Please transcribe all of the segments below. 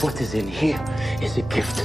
What is in here is a gift.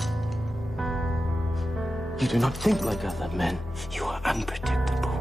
You do not think like other men. You are unpredictable.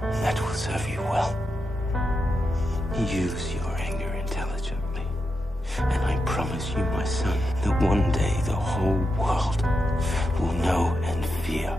That will serve you well. Use your anger intelligently. And I promise you, my son, that one day the whole world will know and fear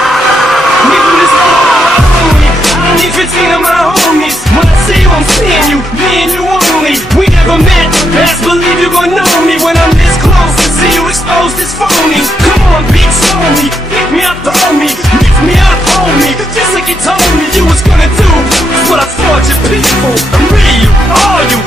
you people. I'm real, all you.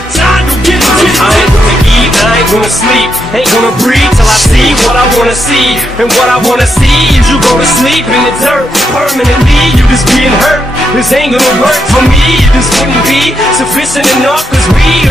I ain't gonna eat, I ain't gonna sleep, ain't gonna breathe till I see what I wanna see. And what I wanna see is you go to sleep in the dirt permanently. You just being hurt. This ain't gonna work for me. This wouldn't be sufficient enough. Cause we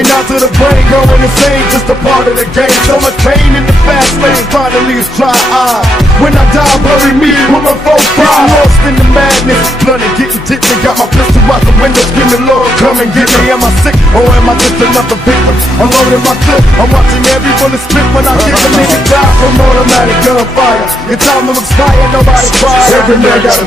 me now to the brain going insane just a part of the game. So much pain in the fast lane finally it's dry eye. When I die bury me with my folks pride lost in the madness and getting tipsy got my pistol out the window screaming Lord come and get me. Am I sick or am I just another victim? I'm loading my clip I'm watching every bullet spit when I get a nigga die from automatic gunfire. Your time will expire nobody cry every man gotta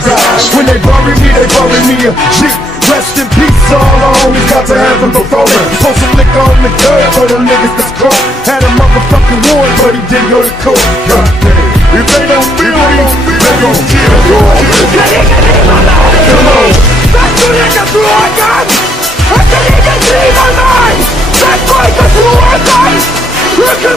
die. When they bury me they bury me a Jeep Rest in peace, all the homies got to have him. Post some liquor on the dirt for the niggas that's caught. Had a motherfucking warrant, but he didn't go to court. God damn. If they don't feel me, they gon' kill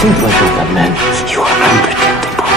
think like other men. You are unpredictable.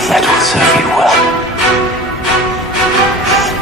And that will serve you well.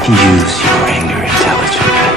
Use your anger intelligently.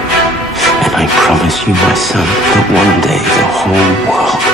And I promise you, my son, that one day the whole world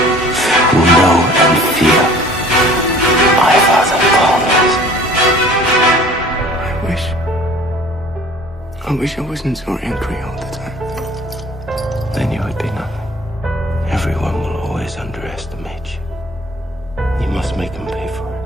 will know and fear Ivar the Boneless. I wish. I wish I wasn't so angry all the time. Then you would be nothing. Everyone will always underestimate you. You must make them pay for it.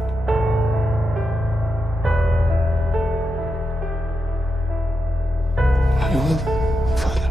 I will, Father.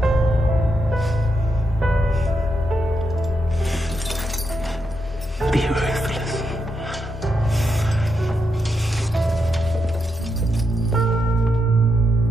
Be ruthless.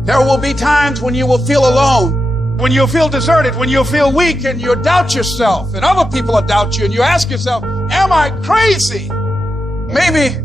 There will be times when you will feel alone, when you'll feel deserted, when you'll feel weak and you'll doubt yourself, and other people doubt you, and you ask yourself, Am I crazy? Maybe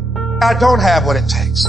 I don't have what it takes.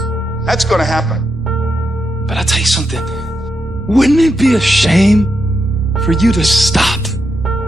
That's going to happen. But I'll tell you something. Wouldn't it be a shame for you to stop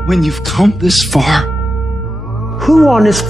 when you've come this far? Who on this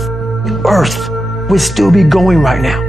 earth would still be going right now?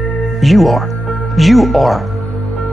You are. You are.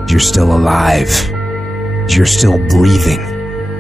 You're still alive. You're still breathing.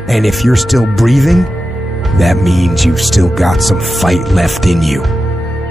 And if you're still breathing, that means you've still got some fight left in you.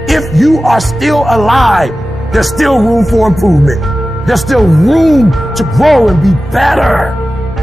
If you are still alive, there's still room for improvement. There's still room to grow and be better.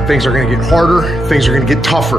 Things are going to get harder, things are going to get tougher.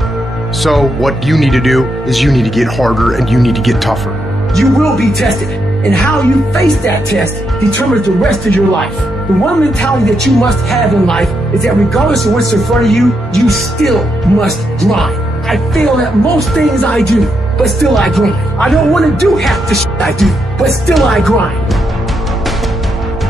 So, what you need to do is you need to get harder and you need to get tougher. You will be tested, and how you face that test determines the rest of your life. The one mentality that you must have in life is that regardless of what's in front of you, you still must grind. I fail at most things I do, but still I grind. I don't want to do half the shit I do, but still I grind.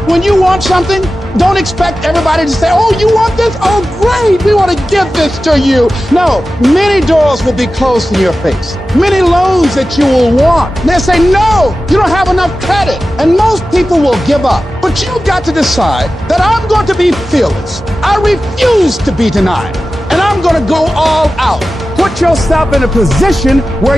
When you want something, don't expect everybody to say, Oh, you want this? Oh, great. We want to give this to you. No, many doors will be closed in your face. Many loans that you will want. They'll say, No, you don't have enough credit. And most people will give up. But you've got to decide that I'm going to be fearless. I refuse to be denied. And I'm going to go all out. Put yourself in a position where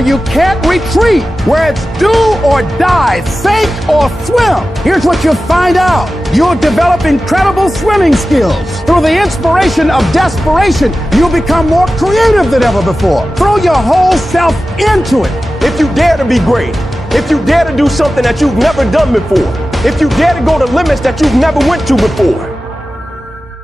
you can't retreat, where it's do or die, sink or swim. Here's what you'll find out. You'll develop incredible swimming skills. Through the inspiration of desperation, you'll become more creative than ever before. Throw your whole self into it. If you dare to be great, if you dare to do something that you've never done before, if you dare to go to limits that you've never went to before,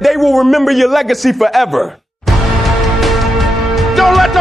they will remember your legacy forever.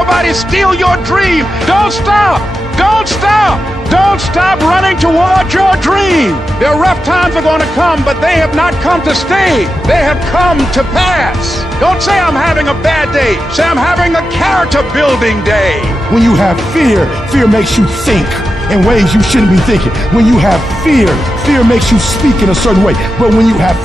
Nobody steal your dream. Don't stop. Don't stop. Don't stop running towards your dream. Their rough times are going to come, but they have not come to stay. They have come to pass. Don't say I'm having a bad day. Say I'm having a character building day. When you have fear, fear makes you think in ways you shouldn't be thinking. When you have fear, fear makes you speak in a certain way. But when you have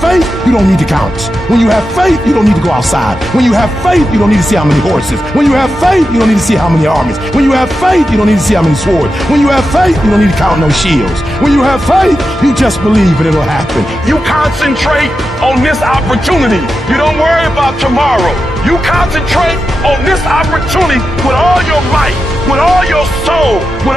faith, you don't need to count. When you have faith, you don't need to go outside. When you have faith, you don't need to see how many horses. When you have faith, you don't need to see how many armies. When you have faith, you don't need to see how many swords. When you have faith, you don't need to count no shields. When you have faith, you just believe and it'll happen. You concentrate on this opportunity. You don't worry about tomorrow. You concentrate on this opportunity with all your might, with all your soul, with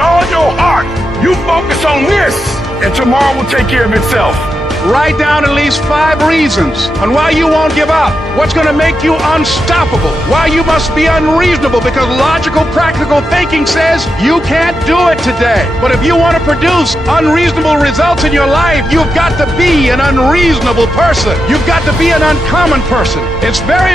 all your heart. You focus on this, and tomorrow will take care of itself. Write down at least five reasons on why you won't give up. What's going to make you unstoppable? Why you must be unreasonable because logical, practical thinking says you can't do it today. But if you want to produce unreasonable results in your life, you've got to be an unreasonable person. You've got to be an uncommon person. It's very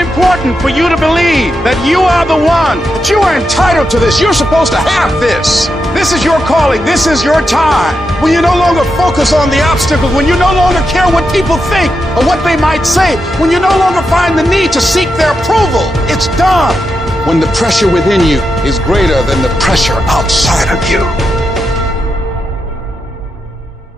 important for you to believe that you are the one, that you are entitled to this. You're supposed to have this. This is your calling. This is your time. When you no longer focus on the obstacles, when you no longer care what people think or what they might say, when you no longer find the need to seek their approval, it's done. When the pressure within you is greater than the pressure outside of you.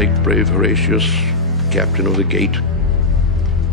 Spake brave Horatius, captain of the gate.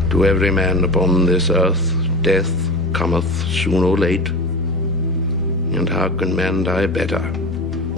To every man upon this earth death cometh soon or late. And how can man die better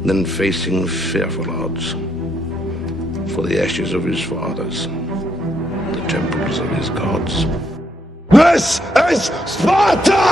than facing fearful odds for the ashes of his fathers, the temples of his gods? This is Sparta!